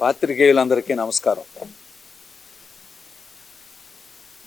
పాత్రికేయులందరికీ నమస్కారం.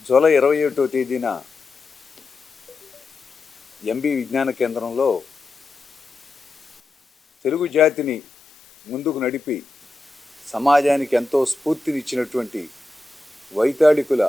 జూలై ఇరవై ఒకటో తేదీన ఎంబీ విజ్ఞాన కేంద్రంలో తెలుగు జాతిని ముందుకు నడిపి సమాజానికి ఎంతో స్ఫూర్తినిచ్చినటువంటి వైతాళికుల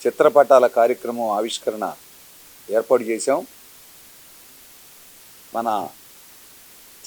చిత్రపటాల కార్యక్రమం ఆవిష్కరణ ఏర్పాటు చేశాం. మన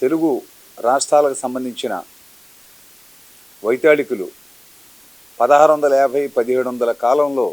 తెలుగు రాష్ట్రాలకు సంబంధించిన వైతాళికులు పదహారు వందల యాభై పదిహేడు వందల కాలంలో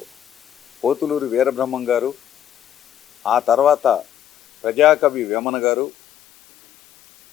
పోతులూరు వీరబ్రహ్మం గారు ఆ తర్వాత ప్రజాకవి వేమన గారు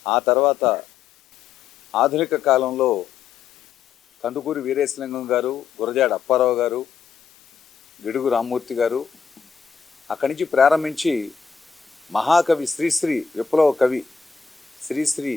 ఆ తర్వాత ఆధునిక కాలంలో కందుకూరి వీరేశలింగం గారు గురజాడ అప్పారావు గారు గిడుగు రామ్మూర్తి గారు అక్కడి నుంచి ప్రారంభించి మహాకవి శ్రీశ్రీ విప్లవ కవి శ్రీశ్రీ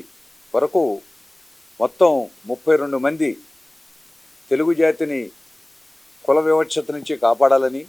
వరకు మొత్తం ముప్పై రెండు మంది తెలుగు జాతిని కుల వివక్షత నుంచి కాపాడాలని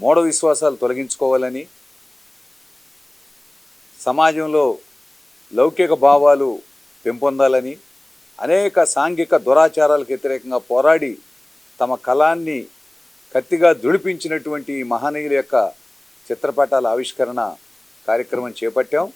మూఢ విశ్వాసాలు తొలగించుకోవాలని సమాజంలో లౌకిక భావాలు పెంపొందాలని అనేక సాంఘిక దురాచారాలకు వ్యతిరేకంగా పోరాడి తమ కళాన్ని కత్తిగా దుడిపించినటువంటి ఈ మహనీయుల యొక్క చిత్రపటాల ఆవిష్కరణ కార్యక్రమం చేపట్టాం.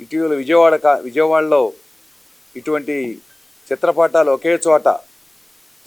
ఇటీవల విజయవాడ కా విజయవాడలో ఇటువంటి చిత్రపటాలు ఒకే చోట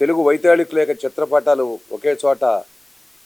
తెలుగు వైతాళికుల యొక్క చిత్రపటాలు ఒకే చోట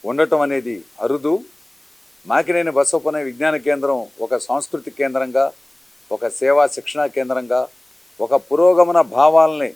ఉండటం అనేది అరుదు. మాకినేని బసవపనే విజ్ఞాన కేంద్రం ఒక సాంస్కృతిక కేంద్రంగా ఒక సేవా శిక్షణా కేంద్రంగా ఒక పురోగమన భావాల్ని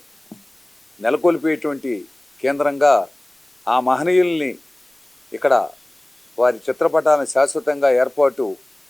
నెలకొల్పేటువంటి కేంద్రంగా ఆ మహనీయుల్ని ఇక్కడ వారి చిత్రపటాలను శాశ్వతంగా ఏర్పాటు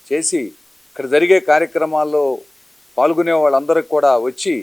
చేసి ఇక్కడ జరిగే కార్యక్రమాల్లో పాల్గొనే వాళ్ళందరికీ కూడా వచ్చి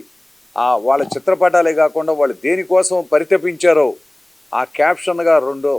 ఆ వాళ్ళ చిత్రపటాలే కాకుండా వాళ్ళు దేనికోసం పరితపించారో ఆ క్యాప్షన్గా రెండో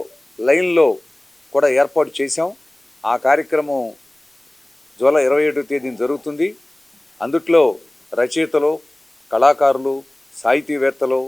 లైన్లో కూడా ఏర్పాటు చేశాం. ఆ కార్యక్రమం జూలై ఇరవై ఏడో తేదీన జరుగుతుంది. అందుట్లో రచయితలు కళాకారులు సాహితీవేత్తలు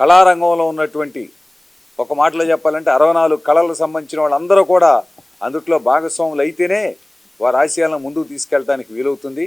కళారంగంలో ఉన్నటువంటి ఒక మాటలో చెప్పాలంటే అరవై నాలుగు కళలకు సంబంధించిన వాళ్ళందరూ కూడా అందుట్లో భాగస్వాములు అయితేనే వారి ఆశయాలను ముందుకు తీసుకెళ్ళడానికి వీలవుతుంది.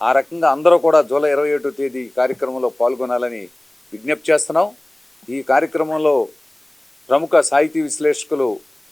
ఆ రకంగా అందరూ కూడా జూలై ఇరవై ఏడో తేదీ కార్యక్రమంలో పాల్గొనాలని విజ్ఞప్తి చేస్తున్నాం. ఈ కార్యక్రమంలో ప్రముఖ సాహితీ విశ్లేషకులు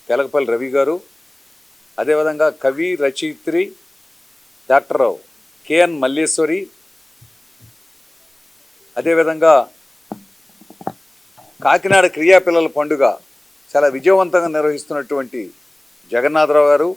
తెలకపల్లి రవి గారు అదేవిధంగా కవి రచయిత్రి డాక్టర్ కెఎన్ మల్లేశ్వరి అదేవిధంగా కాకినాడ క్రియాపిల్లల పండుగ చాలా విజయవంతంగా నిర్వహిస్తున్నటువంటి జగన్నాథరావు గారు.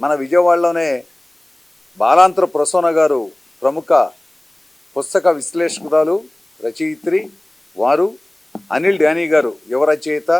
మన విజయవాడలోనే బాలాంతర ప్రసోన గారు ప్రముఖ పుస్తక విశ్లేషకురాలు రచయిత్రి వారు అనిల్ డానీ గారు యువ రచయిత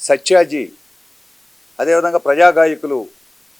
సత్యాజీ అదేవిధంగా ప్రజాగాయకులు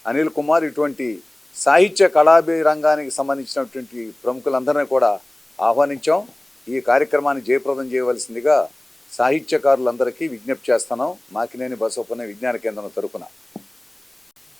అనిల్ కుమార్ ఇటువంటి సాహిత్య కళాభిరంగానికి సంబంధించినటువంటి ప్రముఖులందరినీ కూడా ఆహ్వానించాం. ఈ కార్యక్రమాన్ని జయప్రదం చేయవలసిందిగా సాహిత్యకారులందరికీ విజ్ఞప్తి చేస్తున్నాం. మాకినేని బసవపనే విజ్ఞాన కేంద్రం తరపున.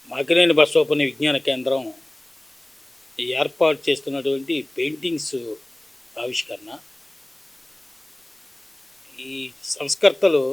మాకినేని బసోపని విజ్ఞాన కేంద్రం ఏర్పాటు చేస్తున్నటువంటి పెయింటింగ్స్ ఆవిష్కరణ. ఈ సంస్కర్తలు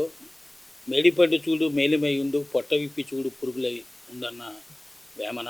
మేడిపండు చూడు మేలిమై ఉండు పొట్ట విప్పి చూడు పురుగులై ఉందన్న వేమన.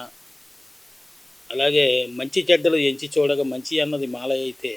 అలాగే మంచి చెడ్డలు ఎంచి చూడగా మంచి అన్నది మాల అయితే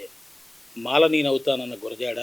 మాల నేనవుతానన్న గురజాడ.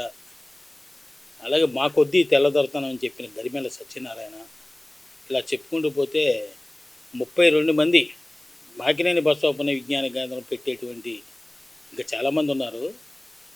అలాగే మా కొద్దీ తెల్లదొరతానని చెప్పిన గరిమెల సత్యనారాయణ ఇలా చెప్పుకుంటూ పోతే ముప్పై రెండు మంది మాకినేని బసవపన విజ్ఞాన కేంద్రం పెట్టేటువంటి ఇంకా చాలామంది ఉన్నారు.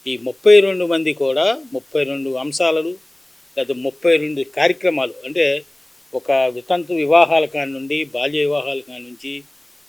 ఈ ముప్పై రెండు మంది కూడా ముప్పై రెండు అంశాలను లేదా ముప్పై రెండు కార్యక్రమాలు అంటే ఒక వితంతు వివాహాల కాడి నుండి బాల్య వివాహాల కాడి నుంచి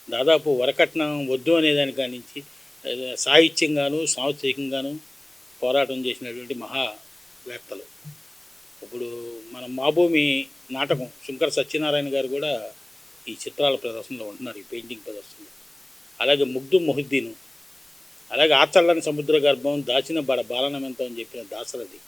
దాదాపు వరకట్నం వద్దు అనే దాని కాడి నుంచి లేదా సాహిత్యంగాను సాంస్కృతికంగాను పోరాటం చేసినటువంటి మహావేత్తలు ఇప్పుడు మన మాభూమి నాటకం శంకర సత్యనారాయణ గారు కూడా ఈ చిత్రాల ప్రదర్శనలో ఉంటున్నారు ఈ పెయింటింగ్ ప్రదర్శనలో. అలాగే ముగ్ధు మొహిద్దీన్ అలాగే ఆచల్లని సముద్ర గర్భం దాచిన బడ బాలనమెంతం అని చెప్పిన దాసరథి.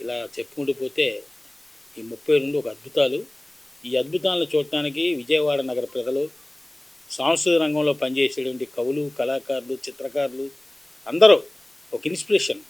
ఇలా చెప్పుకుంటూ పోతే ఈ ముప్పై రెండు ఒక అద్భుతాలు. ఈ అద్భుతాలను చూడటానికి విజయవాడ నగర ప్రజలు సాంస్కృతిక రంగంలో పనిచేసేటువంటి కవులు కళాకారులు చిత్రకారులు అందరూ ఒక ఇన్స్పిరేషన్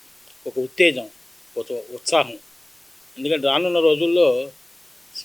ఒక ఉత్తేజం ఒక ఉత్సాహం. ఎందుకంటే రానున్న రోజుల్లో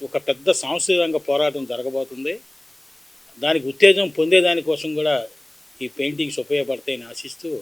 ఒక పెద్ద సాంస్కృతిక పోరాటం జరగబోతుంది. దానికి ఉత్తేజం పొందేదానికోసం కూడా ఈ పెయింటింగ్స్ ఉపయోగపడతాయని ఆశిస్తూ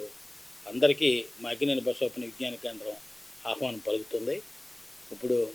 అందరికీ మా అగ్నేని బసోపన విజ్ఞాన కేంద్రం ఆహ్వానం పలుకుతుంది. ఇప్పుడు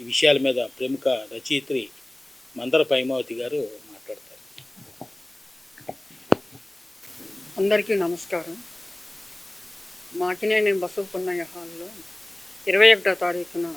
ఈ విషయాల మీద ప్రముఖ రచయిత్రి మందర పైమావతి గారు మాట్లాడతారు. అందరికీ నమస్కారం. మాకినేని బసవపున్నయ్య హాల్లో ఇరవై ఒకటో తారీఖున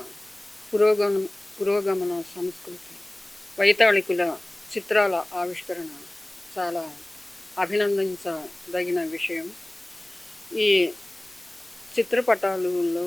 పురోగమ పురోగమన సంస్కృతి. వైతాళికుల చిత్రాల ఆవిష్కరణ చాలా అభినందించదగిన విషయం. ఈ చిత్రపటాలలో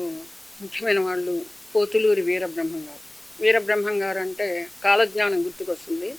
ముఖ్యమైన వాళ్ళు పోతులూరి వీరబ్రహ్మం గారు. వీరబ్రహ్మం గారు అంటే కాలజ్ఞానం గుర్తుకొస్తుంది.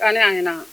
కానీ ఆయన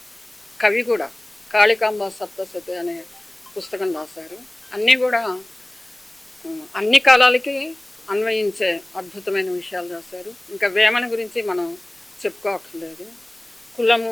కవి కూడా. కాళికాంబ సప్తసతి అనే పుస్తకం రాశారు. అన్నీ కూడా అన్ని కాలాలకి అన్వయించే అద్భుతమైన విషయాలు రాశారు. ఇంకా వేమన గురించి మనం చెప్పుకోవట్లేదు కులము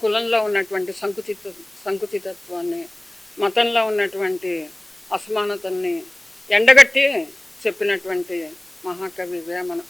కులంలో ఉన్నటువంటి సంకుచిత సంకుచితత్వాన్ని మతంలో ఉన్నటువంటి అసమానతల్ని ఎండగట్టి చెప్పినటువంటి మహాకవి వేమన.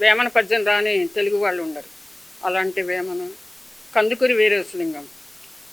వేమన పద్యం రాని తెలుగు వాళ్ళు ఉండరు. అలాంటి వేమన. కందుకూరి వీరేశలింగం.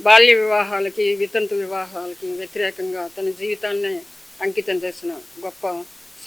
బాల్య వివాహాలకి వితంతు వివాహాలకి వ్యతిరేకంగా తన జీవితాన్ని అంకితం చేసిన గొప్ప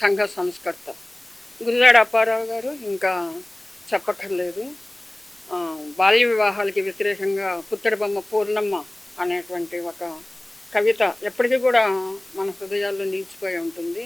సంఘ సంస్కర్త. గురిజాడ అప్పారావు గారు ఇంకా చెప్పక్కర్లేదు. బాల్య వివాహాలకి వ్యతిరేకంగా పుత్తడి బొమ్మ పూర్ణమ్మ అనేటువంటి ఒక కవిత ఎప్పటికీ కూడా మన హృదయాల్లో నిలిచిపోయి ఉంటుంది.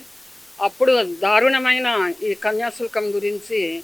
అప్పుడు దారుణమైన ఈ కన్యాశుల్కం గురించి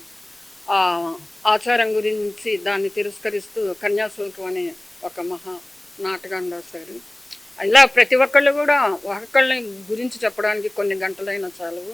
ఆ ఆచారం గురించి దాన్ని తిరస్కరిస్తూ కన్యాశుల్కం అనే ఒక మహా నాటకాన్ని రాశారు. ఇలా ప్రతి ఒక్కళ్ళు కూడా ఒక్కొక్కళ్ళ గురించి చెప్పడానికి కొన్ని గంటలైన చాలవు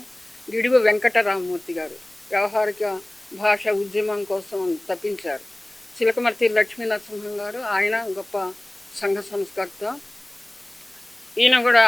గిడుగు వెంకటరామమూర్తి గారు వ్యవహారిక భాష ఉద్యమం కోసం తప్పించారు. చిలకమర్తి లక్ష్మీ నరసింహం గారు ఆయన గొప్ప సంఘ సంస్కర్త. ఈయన కూడా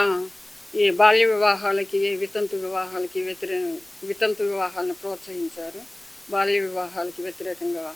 ఈ బాల్య వివాహాలకి వితంతు వివాహాలకి వ్యతిరే వితంతు వివాహాలను ప్రోత్సహించారు. బాల్య వివాహాలకి వ్యతిరేకంగా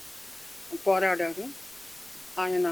పోరాడారు. ఆయన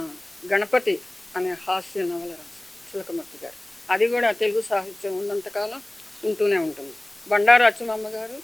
గణపతి అనే హాస్య నవల రాశారు. చిలకమర్తి గారు అది కూడా తెలుగు సాహిత్యం ఉన్నంతకాలం ఉంటూనే ఉంటుంది. బండారు అచ్చమమ్మ గారు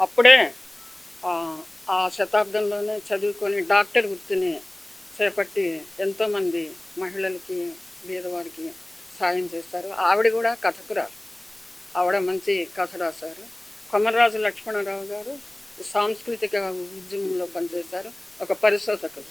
అప్పుడే ఆ, శతాబ్దంలోనే చదువుకొని డాక్టర్ వృత్తిని చేపట్టి ఎంతోమంది మహిళలకి బీదవారికి సాయం చేస్తారు. ఆవిడ కూడా కథకురాలు. ఆవిడ మంచి కథ రాశారు. కొమర్రాజు లక్ష్మణరావు గారు సాంస్కృతిక ఉద్యమంలో పనిచేశారు. ఒక పరిశోధకులు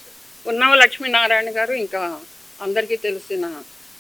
ఉన్నవ లక్ష్మీనారాయణ గారు ఇంకా అందరికీ తెలిసిన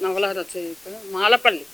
నవల రచయిత మాలపల్లి.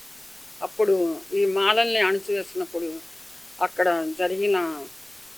అప్పుడు ఈ మాలల్ని అణిచివేసినప్పుడు అక్కడ జరిగిన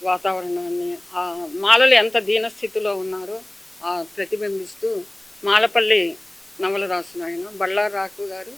వాతావరణాన్ని ఆ మాలలు ఎంత దీనస్థితిలో ఉన్నారో ఆ ప్రతిబింబిస్తూ మాలపల్లి నవల రాసిన ఆయన బళ్ళారాకు గారు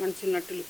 మంచి నటులు.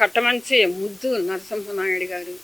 కట్టమంచి ముద్దు నరసింహనాయుడు గారు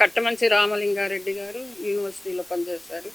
కట్టమంచి రామలింగారెడ్డి గారు యూనివర్సిటీలో పనిచేశారు.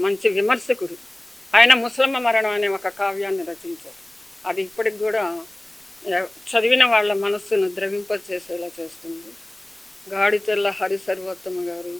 మంచి విమర్శకుడు. ఆయన ముసలమ్మ మరణం అనే ఒక కావ్యాన్ని రచించారు. అది ఇప్పటికి కూడా చదివిన వాళ్ళ మనస్సును ద్రవింపచేసేలా చేస్తుంది. గాడితెల్ల హరి సర్వోత్తమ గారు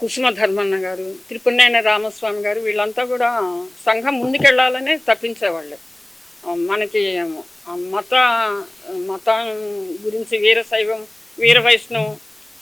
కుసుమ ధర్మన్న గారు త్రిపుణ్యైన రామస్వామి గారు వీళ్ళంతా కూడా సంఘం ముందుకెళ్ళాలనే తప్పించేవాళ్ళే. మనకి మత మతం గురించి వీరశైవం వీర వైష్ణవం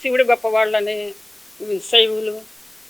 శివుడు గొప్పవాళ్ళని శైవులు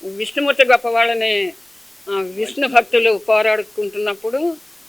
విష్ణుమూర్తి గొప్పవాళ్ళని విష్ణు భక్తులు పోరాడుకుంటున్నప్పుడు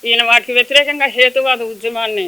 ఈయన వాటికి వ్యతిరేకంగా హేతువాద ఉద్యమాన్ని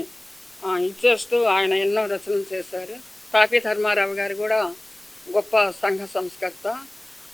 ఇచ్చేస్తూ ఆయన ఎన్నో రచనలు చేశారు. తాపి ధర్మారావు గారు కూడా గొప్ప సంఘ సంస్కర్త.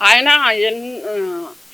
ఆయన ఎన్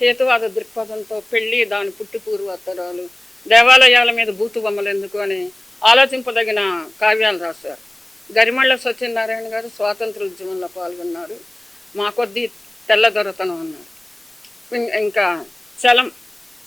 హేతువాద దృక్పథంతో పెళ్ళి దాని పుట్టు పూర్వోత్తరాలు దేవాలయాల మీద బూతు బొమ్మలు ఎందుకు అని ఆలోచింపదగిన కావ్యాలు రాశారు. గరిమళ్ళ సత్యనారాయణ గారు స్వాతంత్ర ఉద్యమంలో పాల్గొన్నారు. మా కొద్దీ తెల్లదొరతనం అన్నారు. ఇంకా చలం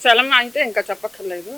చలం అయితే ఇంకా చెప్పక్కర్లేదు.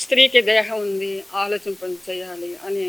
స్త్రీకి దేహం ఉంది ఆలోచింప చేయాలి అని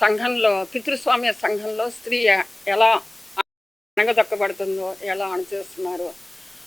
సంఘంలో పితృస్వామ్య సంఘంలో స్త్రీ ఎలా అణగదొక్కబడుతుందో ఎలా అణచేస్తున్నారో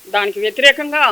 దానికి వ్యతిరేకంగా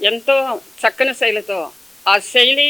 ఎంతో చక్కని శైలితో ఆ శైలి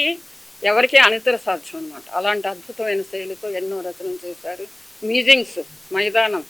ఎవరికి అనితర సాధ్యం అనమాట అలాంటి అద్భుతమైన శైలితో ఎన్నో రచనలు చేశారు. మ్యూజింగ్స్ మైదానం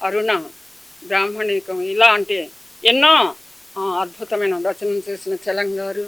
అరుణ బ్రాహ్మణికం ఇలాంటి ఎన్నో అద్భుతమైన రచనలు చేసిన చలంగారు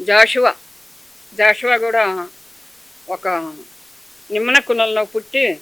జాషువా జాషువా కూడా ఒక నిమ్మన కులంలో పుట్టి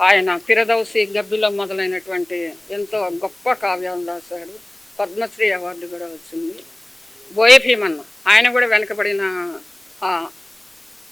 ఆయన పిరదౌసి గబ్బిలో మొదలైనటువంటి ఎంతో గొప్ప కావ్యాలు రాశాడు. పద్మశ్రీ అవార్డు కూడా వచ్చింది. బోయ భీమన్న ఆయన కూడా వెనకబడిన ఆ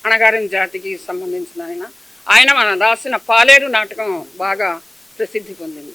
అణగారిన జాతికి సంబంధించిన ఆయన. ఆయన మన రాసిన పాలేరు నాటకం బాగా ప్రసిద్ధి పొందింది.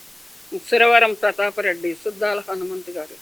సురవరం ప్రతాపరెడ్డి సుద్దాల హనుమంత్ గారు.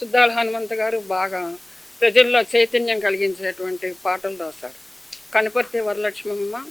సుద్దాల హనుమంత్ గారు బాగా ప్రజల్లో చైతన్యం కలిగించేటువంటి పాటలు రాశారు కనుపర్తి వరలక్ష్మమ్మ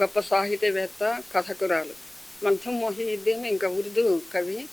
గొప్ప సాహితీవేత్త కథకురాలు. మంథం మొహిద్దీన్ ఇంకా ఉర్దూ కవి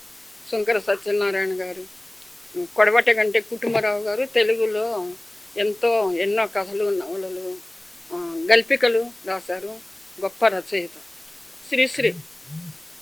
శంకర సత్యనారాయణ గారు. కొడవట కంటే కుటుంబరావు గారు తెలుగులో ఎంతో ఎన్నో కథలు నవలలు గల్పికలు రాశారు. గొప్ప రచయిత. శ్రీశ్రీ.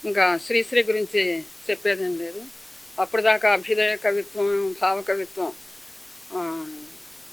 ఇంకా శ్రీశ్రీ గురించి చెప్పేదేం లేదు. అప్పటిదాకా అభ్యుదయ కవిత్వం భావ కవిత్వం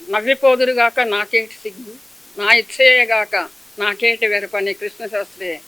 నవ్విపోదురుగాక నాకేటి సిగ్గు? నా ఇచ్చేయగాక నాకేటి వెరపని కృష్ణశాస్త్రి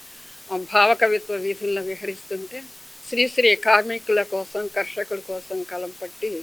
భావకవిత్వ వీధుల్లో విహరిస్తుంటే శ్రీశ్రీ కార్మికుల కోసం కర్షకుల కోసం కలం పట్టి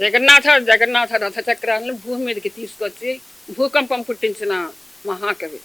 జగన్నాథ జగన్నాథ రథచక్రాలను భూమి మీదకి తీసుకొచ్చి భూకంపం పుట్టించిన మహాకవి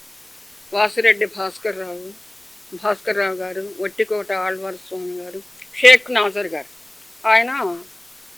వాసిరెడ్డి భాస్కర్ రావు భాస్కర్ రావు గారు ఒట్టికోట ఆళ్వార్ స్వామి గారు షేక్ నాజర్ గారు. ఆయన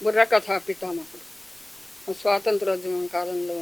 బుర్రకథా పితామహుడు. స్వాతంత్రోద్యమం కాలంలో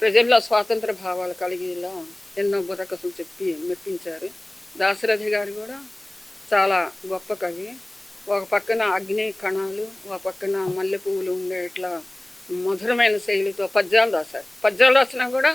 ప్రజల్లో స్వాతంత్ర భావాలు కలిగేలా ఎన్నో బుర్రకథలు చెప్పి మెప్పించారు. దాశరథి గారు కూడా చాలా గొప్ప కవి. ఒక పక్కన అగ్ని కణాలు ఒక పక్కన మల్లె పువ్వులు ఉండే ఇట్లా మధురమైన శైలితో పద్యాలు రాశారు. పద్యాలు రాసినా కూడా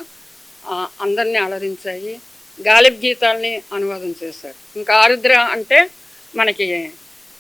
అందరినీ అలరించాయి గాలిబ్ గీతాల్ని అనువాదం చేశారు. ఇంకా ఆరుద్ర అంటే మనకి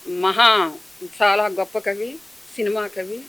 మహా చాలా గొప్ప కవి సినిమా కవి.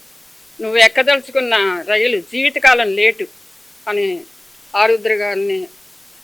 నువ్వు ఎక్కదలుచుకున్న రైలు జీవితకాలం లేటు అని ఆరుద్ర గారిని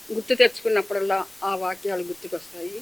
గుర్తు తెచ్చుకున్నప్పుడల్లా ఆ వాక్యాలు గుర్తుకొస్తాయి.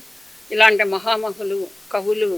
ఇలాంటి మహామహులు కవులు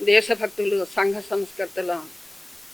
దేశభక్తులు సంఘ సంస్కర్తల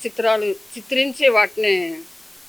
చిత్రాలు చిత్రించి వాటిని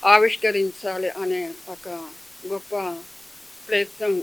ఆవిష్కరించాలి అనే ఒక గొప్ప ప్రయత్నం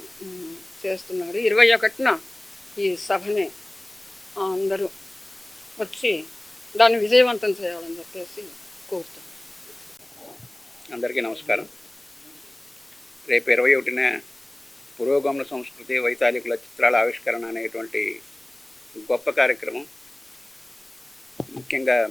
చేస్తున్నారు. ఇరవై ఒకటిన ఈ సభని అందరూ వచ్చి దాన్ని విజయవంతం చేయాలని చెప్పేసి కోరుతున్నాను అందరికీ నమస్కారం. రేపు ఇరవై ఒకటిన పురోగమన సంస్కృతి వైతాళికుల చిత్రాల ఆవిష్కరణ అనేటువంటి గొప్ప కార్యక్రమం. ముఖ్యంగా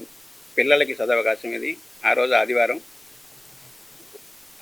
పిల్లలకి సదవకాశం ఇది. ఆ రోజు ఆదివారం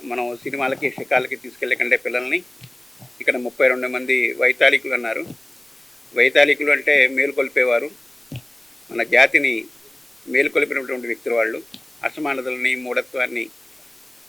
మనం సినిమాలకి షికాలకి తీసుకెళ్ళే కంటే పిల్లల్ని ఇక్కడ ముప్పై రెండు మంది వైతాళికులు అన్నారు. వైతాళికులు అంటే మేలుకొల్పేవారు. మన జాతిని మేలుకొల్పినటువంటి వ్యక్తులు వాళ్ళు. అసమానతలని మూఢత్వాన్ని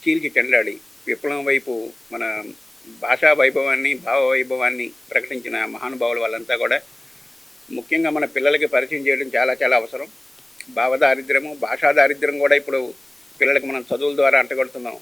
చీల్చి చెండాడి విప్లవం వైపు మన భాషా వైభవాన్ని భావ వైభవాన్ని ప్రకటించిన మహానుభావులు వాళ్ళంతా కూడా ముఖ్యంగా మన పిల్లలకి పరిచయం చేయడం చాలా చాలా అవసరం. భావ దారిద్ర్యము భాషా దారిద్ర్యం కూడా ఇప్పుడు పిల్లలకి మనం చదువుల ద్వారా అంటగడుతున్నాం.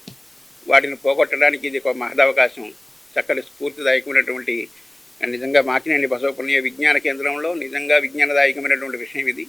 వాటిని పోగొట్టడానికి ఇది ఒక మహదవకాశం. చక్కటి స్ఫూర్తిదాయకమైనటువంటి నిజంగా మాకినేని బసవపుణ్య విజ్ఞాన కేంద్రంలో నిజంగా విజ్ఞానదాయకమైనటువంటి విషయం ఇది.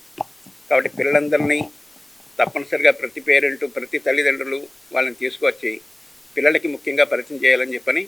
కాబట్టి పిల్లలందరినీ తప్పనిసరిగా ప్రతి పేరెంట్ ప్రతి తల్లిదండ్రులు వాళ్ళని తీసుకువచ్చి పిల్లలకి ముఖ్యంగా పరిచయం చేయాలని చెప్పని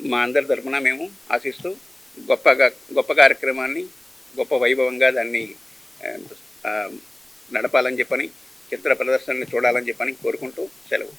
మా అందరి తరఫున మేము ఆశిస్తూ గొప్పగా గొప్ప కార్యక్రమాన్ని గొప్ప వైభవంగా దాన్ని నడపాలని చెప్పని చిత్ర ప్రదర్శనని చూడాలని చెప్పని కోరుకుంటూ సెలవు.